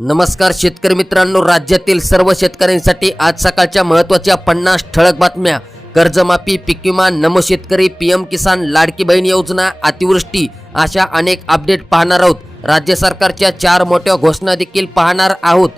नमस्कार शेतकरी मित्रांनो राज्यातील सर्व शेतकऱ्यांसाठी आज सकाळच्या महत्त्वाच्या पन्नास ठळक बातम्या. कर्जमाफी पीक विमा नमो शेतकरी पी एम किसान लाडकी बहीण योजना अतिवृष्टी अशा अनेक अपडेट पाहणार आहोत. राज्य सरकारच्या चार मोठ्या घोषणा देखील पाहणार आहोत.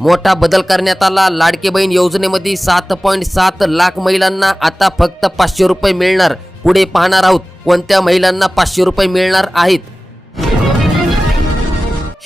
मोठा बदल करण्यात आला. लाडकी बहीण योजनेमध्ये सात पॉईंट सात लाख महिलांना आता फक्त पाचशे रुपये मिळणार. पुढे पाहणार आहोत कोणत्या महिलांना पाचशे रुपये मिळणार आहेत.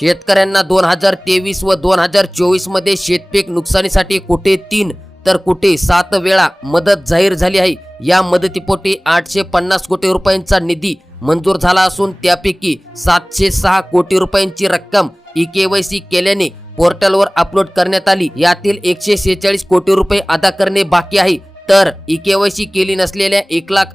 शेतकऱ्यांना दोन हजार तेवीस व दोन हजार चोवीसमध्ये शेतपीक नुकसानीसाठी कुठे तीन तर कुठे सात वेळा मदत जाहीर झाली आहे. या मदतीपोटी आठशे पन्नास कोटी रुपयांचा निधी मंजूर झाला असून त्यापैकी सातशे सहा कोटी रुपयांची रक्कम ई के वाय सी केल्याने पोर्टलवर अपलोड करण्यात आली. यातील एकशे शेहेचाळीस कोटी रुपये अदा करणे बाकी आहे. तर ई के वाय सी केली नसलेल्या एक लाख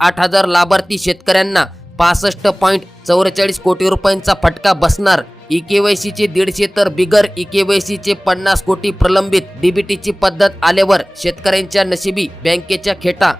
आठ हजार लाभार्थी शेतकऱ्यांना पासष्ट पॉईंट चौवेचाळीस कोटी रुपयांचा फटका बसणार ई के वाय सीचे दीडशे तर बिगर ई के वाय सीचे पन्नास कोटी प्रलंबित डीबीटीची पद्धत आल्यावर शेतकऱ्यांच्या नशिबी बँकेच्या खेटा.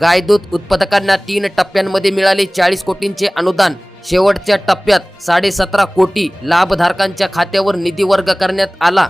गायदूत उत्पादकांना तीन टप्प्यांमध्ये मिळाले चाळीस कोटींचे अनुदान. शेवटच्या टप्प्यात साडेसतरा कोटी लाभधारकांच्या खात्यावर निधी वर्ग करण्यात आला.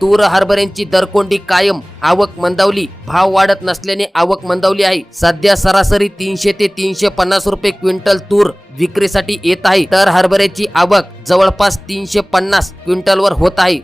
तूर हरभऱ्यांची दरकोंडी कायम. आवक मंदावली. भाव वाढत नसल्याने आवक मंदावली आहे. सध्या सरासरी तीनशे ते तीनशे पन्नास रुपये क्विंटल तूर विक्रीसाठी येत आहे. तर हरभऱ्याची आवक जवळपास तीनशे पन्नास क्विंटलवर होत आहे.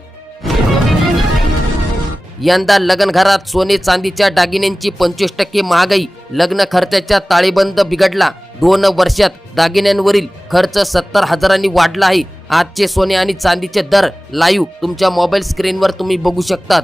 यंदा लग्न घरात सोने चांदीच्या दागिन्यांची पंचवीस टक्के महागाई. लग्न खर्चाचा ताळेबंद बिघडला. दोन वर्षात दागिन्यांवरील खर्च सत्तर हजारांनी वाढला आहे. आजचे सोने आणि चांदीचे दर लाईव्ह तुमच्या मोबाईल स्क्रीनवर तुम्ही बघू शकतात.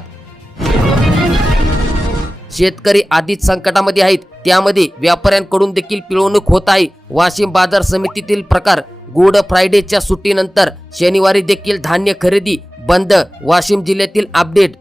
शेतकरी आधीच संकटामध्ये आहेत. त्यामध्ये व्यापाऱ्यांकडून देखील पिळवणूक होत आहे. वाशिम बाजार समितीतील प्रकार गुड फ्रायडेच्या सुट्टीनंतर शनिवारी देखील धान्य खरेदी बंद वाशिम जिल्ह्यातील अपडेट.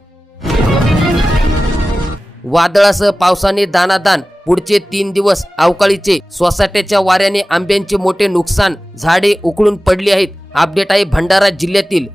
वादळासह पावसाने दानादान पुढचे तीन दिवस अवकाळीचे सोसाट्याच्या वाऱ्याने आंब्यांचे मोठे नुकसान झाडे उकळून पडली आहेत. अपडेट आहे भंडारा जिल्ह्यातील.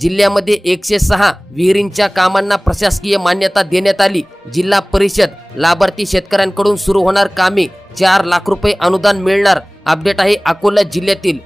जिल्ह्यामध्ये एकशे सहा विहिरींच्या कामांना प्रशासकीय मान्यता देण्यात आली. जिल्हा परिषद लाभार्थी शेतकऱ्यांकडून सुरू होणार कामे चार लाख रुपये अनुदान मिळणार अपडेट आहे अकोला जिल्ह्यातील.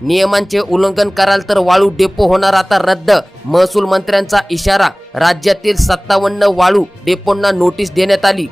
नियमांचे उल्लंघन कराल तर वाळू डेपो होणार आता रद्द महसूल मंत्र्यांचा इशारा. राज्यातील सत्तावन्न वाळू डेपोंना नोटीस देण्यात आली.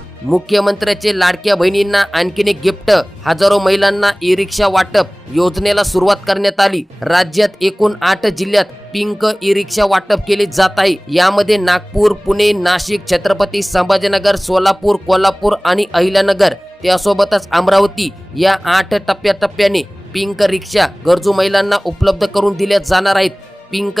मुख्यमंत्र्याचे लाडक्या बहिणींना आणखीन एक गिफ्ट. हजारो महिलांना ई रिक्षा वाटप योजनेला सुरुवात करण्यात आली. राज्यात एकूण आठ जिल्ह्यात पिंक ई रिक्षा वाटप केले जात आहे. यामध्ये नागपूर पुणे नाशिक छत्रपती संभाजीनगर सोलापूर कोल्हापूर आणि अहिल्यानगर. त्यासोबतच अमरावती या आठ टप्प्याटप्प्याने पिंक रिक्षा गरजू महिलांना उपलब्ध करून दिल्या जाणार आहेत. पिंक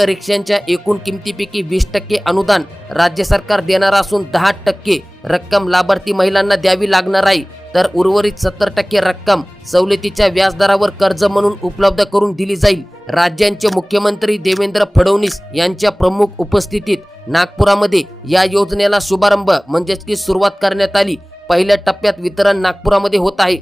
रिक्षांच्या एकूण किमतीपैकी वीस टक्के अनुदान राज्य सरकार देणार असून दहा टक्के रक्कम लाभार्थी महिलांना द्यावी लागणार आहे. तर उर्वरित सत्तर टक्के रक्कम सवलतीच्या व्याजदरावर कर्ज म्हणून उपलब्ध करून दिली जाईल. राज्यांचे मुख्यमंत्री देवेंद्र फडणवीस यांच्या प्रमुख उपस्थितीत नागपुरामध्ये या योजनेला शुभारंभ म्हणजेच की सुरुवात करण्यात आली. पहिल्या टप्प्यात वितरण नागपुरामध्ये होत आहे.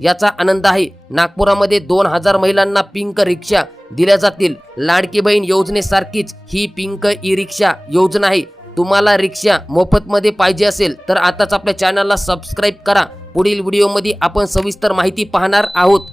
याचा आनंद आहे. नागपुरामध्ये दोन हजार महिलांना पिंक रिक्षा दिल्या जातील. लाडकी बहीण योजनेसारखीच ही पिंक ई रिक्षा योजना आहे. तुम्हाला रिक्षा मोफतमध्ये पाहिजे असेल तर आताच आपल्या चॅनलला सबस्क्राईब करा. पुढील व्हिडिओमध्ये आपण सविस्तर माहिती पाहणार आहोत.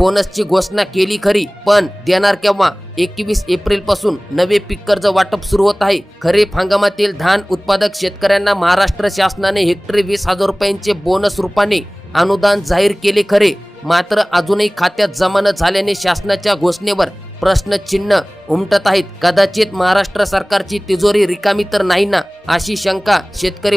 बोनसची घोषणा केली खरी पण देणार केव्हा? एकवीस एप्रिलपासून नवे पीक कर्ज वाटप सुरू होत आहे. खरीप हंगामातील धान उत्पादक शेतकऱ्यांना महाराष्ट्र शासनाने हेक्टरी वीस हजार रुपयांचे बोनस रूपाने अनुदान जाहीर केले खरे. मात्र अजूनही खात्यात जमा न झाल्याने शासनाच्या घोषणेवर प्रश्नचिन्ह उमटत आहेत. कदाचित महाराष्ट्र सरकारची तिजोरी रिकामी तर नाही ना अशी शंका शेतकरी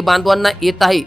बांधवांना येत आहे.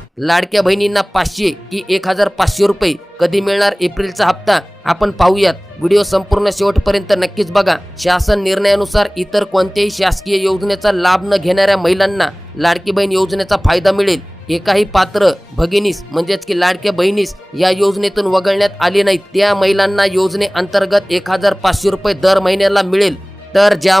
लाडक्या बहिणींना पाचशे की एक हजार पाचशे रुपये कधी मिळणार एप्रिलचा हप्ता आपण पाहूयात. व्हिडिओ संपूर्ण शेवटपर्यंत नक्कीच बघा. शासन निर्णयानुसार इतर कोणत्याही शासकीय योजनेचा लाभ न घेणाऱ्या महिलांना लाडकी बहीण योजनेचा फायदा मिळेल. एकाही पात्र भगिनीस म्हणजेच की लाडक्या बहिणीस या योजनेतून वगळण्यात आले नाहीत. त्या महिलांना योजनेअंतर्गत एक हजार पाचशे रुपये दर महिन्याला मिळेल. तर ज्या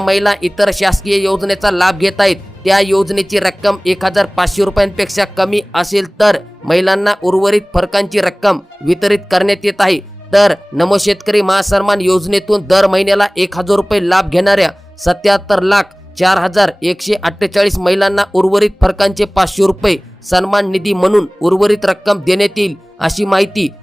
महिला इतर शासकीय योजनेचा लाभ घेत आहेत त्या योजनेची रक्कम एक हजार पाचशे रुपयांपेक्षा कमी असेल तर महिलांना उर्वरित फरकांची रक्कम वितरित करण्यात येत आहे. तर नमो शेतकरी महासन्मान योजनेतून दर महिन्याला एक हजार रुपये लाभ घेणाऱ्या सत्याहत्तर लाख चार हजार एकशे अठ्ठेचाळीस महिलांना उर्वरित फरकांचे पाचशे रुपये सन्मान निधी म्हणून उर्वरित रक्कम देण्यात येईल अशी माहिती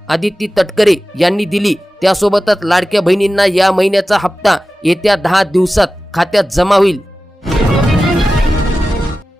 आदिती तटकरे यांनी दिली. त्यासोबतच लाडक्या बहिणींना या महिन्याचा हप्ता येत्या दहा दिवसात खात्यात जमा होईल.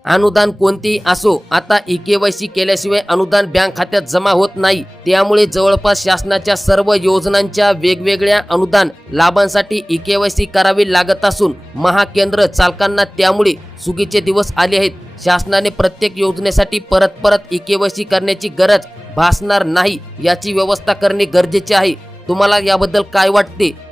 अनुदान कोणतेही असो आता ई के वाय सी केल्याशिवाय अनुदान बँक खात्यात जमा होत नाही. त्यामुळे जवळपास शासनाच्या सर्व योजनांच्या वेगवेगळ्या अनुदान लाभांसाठी ई के वाय सी करावी लागत असून महाकेंद्र चालकांना त्यामुळे सुगीचे दिवस आले आहेत. शासनाने प्रत्येक योजनेसाठी परत परत ई के वाय सी करण्याची गरज भासणार नाही याची व्यवस्था करणे गरजेचे आहे. तुम्हाला याबद्दल काय वाटते?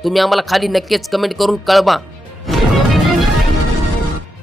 तुम्ही आम्हाला खाली नक्कीच कमेंट करून कळवा.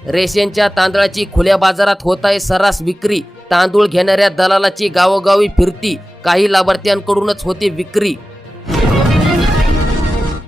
रेशनच्या तांदळाची खुल्या बाजारात होत आहे सर्रास विक्री. तांदूळ घेणाऱ्या दलालाची गावोगावी फिरती. काही लाभार्थ्यांकडूनच होते विक्री.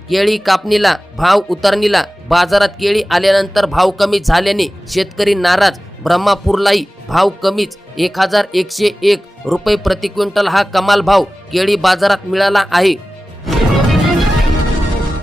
केळी कापणीला भाव उतरणीला बाजारात केळी आल्यानंतर भाव कमी झाल्याने शेतकरी नाराज. ब्रह्मापूरलाही भाव कमीच. एक हजार एकशे एक रुपये प्रति क्विंटल हा कमाल भाव केळी बाजारात मिळाला आहे.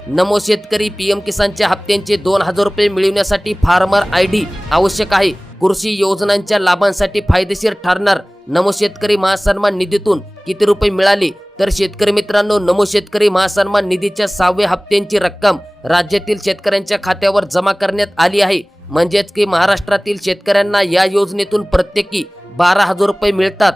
नमो शेतकरी पीएम किसानच्या हप्त्यांचे दोन हजार रुपये मिळवण्यासाठी फार्मर आय डी आवश्यक आहे. कृषी योजनांच्या लाभांसाठी फायदेशीर ठरणार. नमो शेतकरी महासन्मान निधीतून किती रुपये मिळाले? तर शेतकरी मित्रांनो नमो शेतकरी महासन्मान निधीच्या सहाव्या हप्त्यांची रक्कम राज्यातील शेतकऱ्यांच्या खात्यावर जमा करण्यात आली आहे. म्हणजेच की महाराष्ट्रातील शेतकऱ्यांना या योजनेतून प्रत्येकी बारा हजार रुपये मिळतात.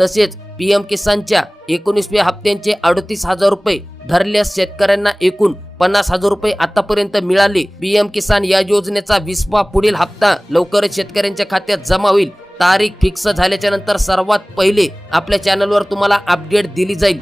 तसेच पीएम किसानच्या एकोणीसव्या हप्त्यांचे अडतीस हजार रुपये धरल्यास शेतकऱ्यांना एकूण पन्नास हजार रुपये आतापर्यंत मिळाले. पीएम किसान या योजनेचा विसवा पुढील हप्ता लवकरच शेतकऱ्यांच्या खात्यात जमा होईल. तारीख फिक्स झाल्याच्यानंतर सर्वात पहिले आपल्या चॅनलवर तुम्हाला अपडेट दिली जाईल.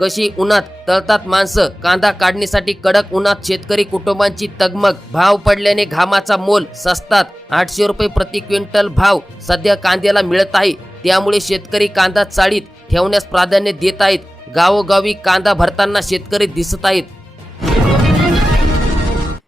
कशी उन्हात तळतात माणसं? कांदा काढणीसाठी कडक उन्हात शेतकरी कुटुंबांची तगमग. भाव पडल्याने घामाचा मोल सस्तात. आठशे रुपये प्रति क्विंटल भाव सध्या कांद्याला मिळत आहे. त्यामुळे शेतकरी कांदा चाळीत ठेवण्यास प्राधान्य देत आहेत. गावोगावी कांदा भरताना शेतकरी दिसत आहेत.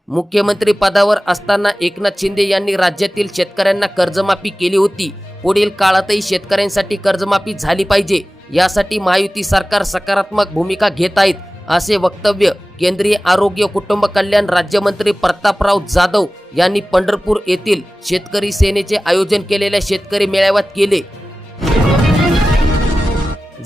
मुख्यमंत्री पदावर असताना एकनाथ शिंदे यांनी राज्यातील शेतकऱ्यांना कर्जमाफी केली होती. पुढील काळातही शेतकऱ्यांसाठी कर्जमाफी झाली पाहिजे. यासाठी महायुती सरकार सकारात्मक भूमिका घेत आहेत असे वक्तव्य केंद्रीय आरोग्य कुटुंब कल्याण राज्यमंत्री प्रतापराव जाधव यांनी पंढरपूर येथील शेतकरी सेनेचे आयोजन केलेल्या शेतकरी मेळाव्यात केले.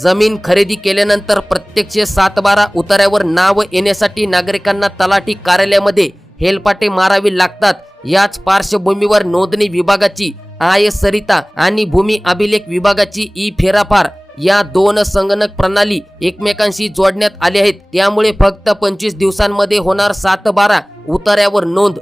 जमीन खरेदी केल्यानंतर प्रत्यक्ष सातबारा उतार्यावर नाव येण्यासाठी नागरिकांना तलाठी कार्यालयामध्ये हेलपाटे मारावे लागतात. याच पार्श्वभूमीवर नोंदणी विभागाची आय सरिता आणि भूमी अभिलेख विभागाची ई फेराफार या दोन संगणक प्रणाली एकमेकांशी जोडण्यात आल्या आहेत. त्यामुळे फक्त पंचवीस दिवसांमध्ये होणार सात बारा उतार्यावर नोंद.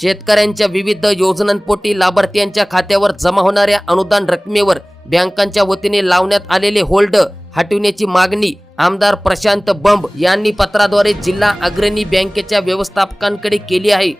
शेतकऱ्यांच्या विविध योजनांपोटी लाभार्थ्यांच्या खात्यावर जमा होणाऱ्या अनुदान रकमेवर बँकांच्या वतीने लावण्यात आलेले होल्ड हटविण्याची मागणी आमदार प्रशांत बंब यांनी पत्राद्वारे जिल्हा अग्रणी बँकेच्या व्यवस्थापकांकडे केली आहे.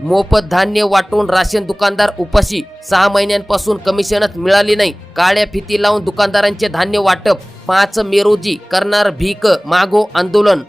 मोफत धान्य वाटून राशन दुकानदार उपाशी सहा महिन्यांपासून कमिशनच मिळाले नाही. काळ्या फिती लावून दुकानदारांचे धान्य वाटप पाच मे रोजी करणार भीक मागो आंदोलन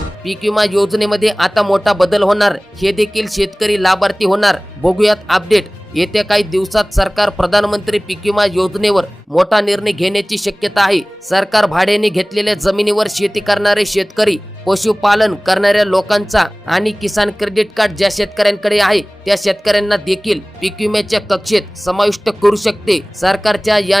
पीक विमा योजनेमध्ये आता मोठा बदल होणार. हे देखील शेतकरी लाभार्थी होणार. बघूयात अपडेट. येत्या काही दिवसात सरकार प्रधानमंत्री पीक विमा योजनेवर मोठा निर्णय घेण्याची शक्यता आहे. सरकार भाड्याने घेतलेल्या जमिनीवर शेती करणारे शेतकरी पशुपालन करणाऱ्या लोकांचा आणि किसान क्रेडिट कार्ड ज्या शेतकऱ्यांकडे आहे त्या शेतकऱ्यांना देखील पीक विम्याच्या कक्षेत समाविष्ट करू शकते. सरकारच्या या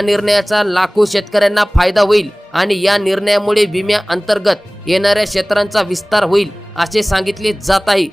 निर्णयाचा लाखो शेतकऱ्यांना फायदा होईल. आणि या निर्णयामुळे विम्या अंतर्गत येणाऱ्या क्षेत्रांचा विस्तार होईल असे सांगितले जात आहे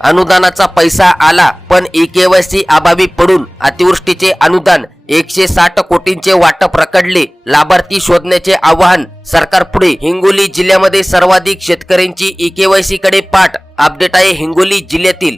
अनुदानाचा पैसा आला पण ई केवायसी अभावी पडून अतिवृष्टीचे अनुदान एकशे साठ कोटींचे वाटप रकडले लाभार्थी शोधण्याचे आवाहन सरकार पुढे. हिंगोली जिल्ह्यामध्ये सर्वाधिक शेतकऱ्यांची ई केवायसी कडे पाठ. अपडेट आहे हिंगोली जिल्ह्यातील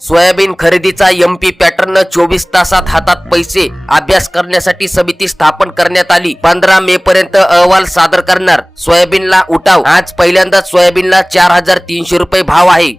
सोयाबीन खरेदीचा एमपी पॅटर्न चोवीस तासात हातात पैसे अभ्यास करण्यासाठी समिती स्थापन करण्यात आली. पंधरा मे पर्यंत अहवाल सादर करणार. सोयाबीनला उठाव. आज पहिल्यांदाच सोयाबीनला चार हजार तीनशे रुपये भाव आहे.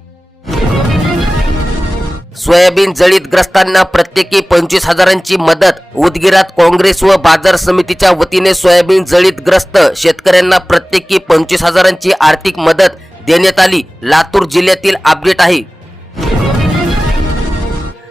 सोयाबीन जळीत ग्रस्तांना प्रत्येकी पंचवीस हजारांची मदत. उदगीरात काँग्रेस व बाजार समितीच्या वतीने सोयाबीन जळीत ग्रस्त शेतकऱ्यांना प्रत्येकी पंचवीस हजारांची आर्थिक मदत देण्यात आली. लातूर जिल्ह्यातील अपडेट आहे.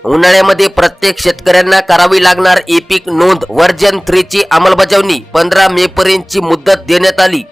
उन्हाळ्यामध्ये प्रत्येक शेतकऱ्यांना करावी लागणार ई पीक नोंद. वर्जन थ्री ची अंमलबजावणी. पंधरा मे पर्यंतची मुदत देण्यात आली.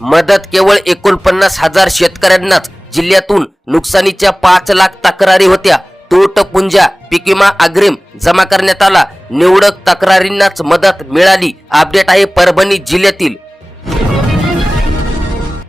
मदत केवळ एकोणपन्नास हजार शेतकऱ्यांनाच. जिल्ह्यातून नुकसानीच्या पाच लाख तक्रारी होत्या. तोट पुंजा पीक विमा अग्रिम जमा करण्यात आला. निवडक तक्रारींनाच मदत मिळाली. अपडेट आहे परभणी जिल्ह्यातील.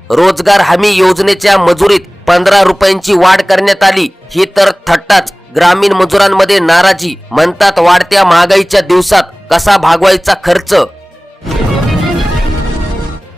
रोजगार हमी योजनेच्या मजुरीत पंधरा रुपयांची वाढ करण्यात आली. ही तर थट्टाच. ग्रामीण मजुरांमध्ये नाराजी. म्हणतात वाढत्या महागाईच्या दिवसात कसा भागवायचा खर्च?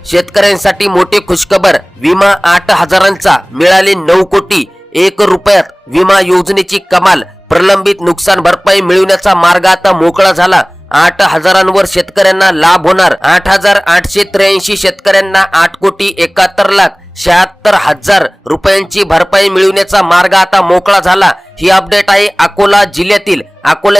शेतकऱ्यांसाठी मोठी खुशखबर. विमा आठ हजारांचा. मिळाले नऊ कोटी. एक रुपयात विमा योजनेची कमाल. प्रलंबित नुकसान भरपाई मिळवण्याचा मार्ग आता मोकळा झाला. आठ हजारांवर शेतकऱ्यांना लाभ होणार. आठ हजार आठशे त्र्याऐंशी शेतकऱ्यांना आठ कोटी एकाहत्तर लाख शहात्तर हजार रुपयांची भरपाई मिळवण्याचा मार्ग आता मोकळा झाला. ही अपडेट आहे अकोला जिल्ह्यातील. अकोला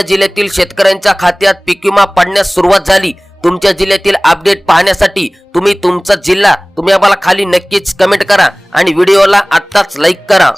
जिल्ह्यातील शेतकऱ्यांच्या खात्यात पीक विमा पडण्यास सुरुवात झाली. तुमच्या जिल्ह्यातील अपडेट पाहण्यासाठी तुम्ही तुमचा जिल्हा तुम्ही आम्हाला खाली नक्कीच कमेंट करा आणि व्हिडिओला आत्ताच लाईक करा.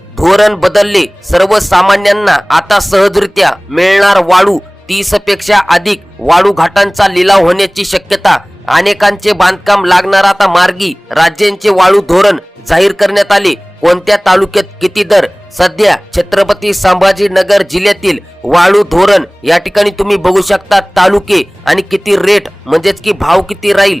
धोरण बदलले. सर्वसामान्यांना आता सहजरित्या मिळणार वाळू. तीसपेक्षा अधिक वाळू घाटांचा लिलाव होण्याची शक्यता. अनेकांचे बांधकाम लागणार आता मार्गी. राज्यांचे वाळू धोरण जाहीर करण्यात आले. कोणत्या तालुक्यात किती दर? सध्या छत्रपती संभाजीनगर जिल्ह्यातील वाळू धोरण या ठिकाणी तुम्ही बघू शकता तालुके आणि किती रेट म्हणजेच की भाव किती राहील.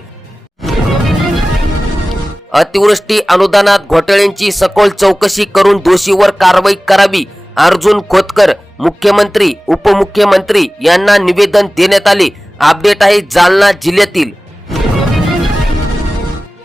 अतिवृष्टी अनुदानात घोटाळ्यांची सखोल चौकशी करून दोषीवर कारवाई करावी अर्जुन खोतकर मुख्यमंत्री उपमुख्यमंत्री यांना निवेदन देण्यात आले. अपडेट आहे जालना जिल्ह्यातील.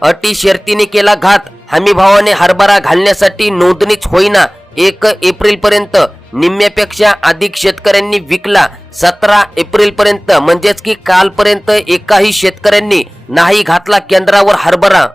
अटी शर्तीने केला घात. हमी भावाने हरभरा घालण्यासाठी नोंदणीच होईना. एक एप्रिल पर्यंत निम्म्यापेक्षा अधिक शेतकऱ्यांनी विकला. सतरा एप्रिल पर्यंत म्हणजेच की कालपर्यंत एकाही शेतकऱ्यांनी नाही घातला केंद्रावर हरभरा.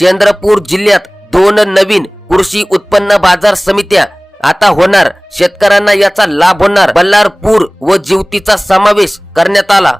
चंद्रपूर जिल्ह्यात दोन नवीन कृषी उत्पन्न बाजार समित्या आता होणार. शेतकऱ्यांना याचा लाभ होणार. बल्लारपूर व जिवतीचा समावेश करण्यात आला.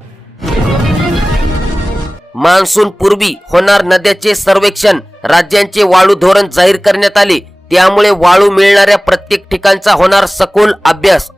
मान्सून पूर्वी होणार नद्याचे सर्वेक्षण. राज्यांचे वाळू धोरण जाहीर करण्यात आले. त्यामुळे वाळू मिळणाऱ्या प्रत्येक ठिकाणचा होणार सखोल अभ्यास.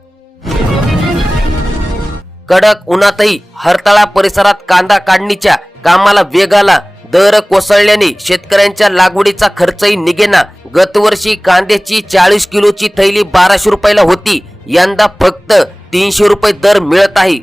कडक उन्हातही हरताळा परिसरात कांदा काढणीच्या कामाला वेग आला. दर कोसळल्याने शेतकऱ्यांच्या लागवडीचा खर्चही निघेना. गतवर्षी कांद्याची चाळीस किलोची थैली बाराशे रुपयाला होती. यंदा फक्त तीनशे रुपये दर मिळत आहे.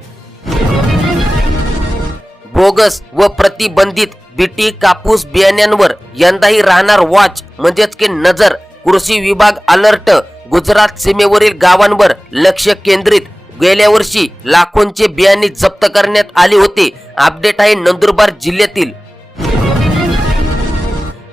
बोगस व प्रतिबंधित बीटी कापूस बियाण्यांवर यंदाही राहणार वॉच म्हणजेच की नजर. कृषी विभाग अलर्ट गुजरात सीमेवरील गावांवर लक्ष केंद्रित. गेल्या वर्षी लाखोंचे बियाणे जप्त करण्यात आले होते. अपडेट आहे नंदुरबार जिल्ह्यातील.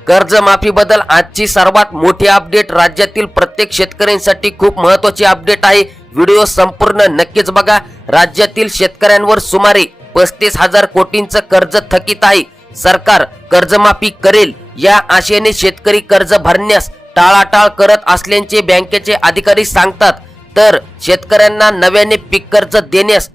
कर्जमाफीबद्दल आजची सर्वात मोठी अपडेट राज्यातील प्रत्येक शेतकऱ्यांसाठी खूप महत्वाची अपडेट आहे. व्हिडिओ संपूर्ण नक्कीच बघा. राज्यातील शेतकऱ्यांवर सुमारे पस्तीस हजार कोटींचं कर्ज थकीत आहे. सरकार कर्जमाफी करेल. या आशेने शेतकरी कर्ज भरण्यास टाळाटाळ करत असल्याचे बँकेचे अधिकारी सांगतात. तर शेतकऱ्यांना नव्याने पीक कर्ज देण्यास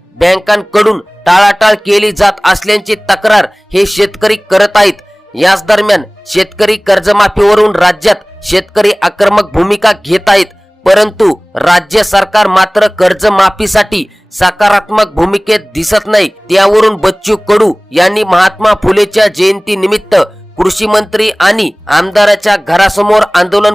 बँकांकडून टाळाटाळ केली जात असल्याची तक्रार हे शेतकरी करत आहेत. याच दरम्यान शेतकरी कर्जमाफीवरून राज्यात शेतकरी आक्रमक भूमिका घेत आहेत परंतु राज्य सरकार मात्र कर्जमाफीसाठी सकारात्मक भूमिकेत दिसत नाही. त्यावरून बच्चू कडू यांनी महात्मा फुलेच्या जयंती निमित्त कृषी मंत्री आणि आमदाराच्या घरासमोर आंदोलन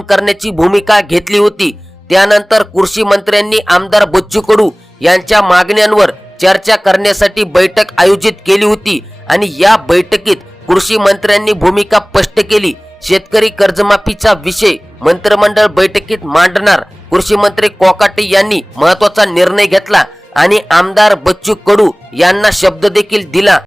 करण्याची भूमिका घेतली होती. त्यानंतर कृषी मंत्र्यांनी आमदार बच्चू कडू यांच्या मागण्यांवर चर्चा करण्यासाठी बैठक आयोजित केली होती आणि या बैठकीत कृषी मंत्र्यांनी भूमिका स्पष्ट केली. शेतकरी कर्जमाफीचा विषय मंत्रिमंडळ बैठकीत मांडणार. कृषी मंत्री कोकाटे यांनी महत्त्वाचा निर्णय घेतला आणि आमदार बच्चू कडू यांना शब्द देखील दिला.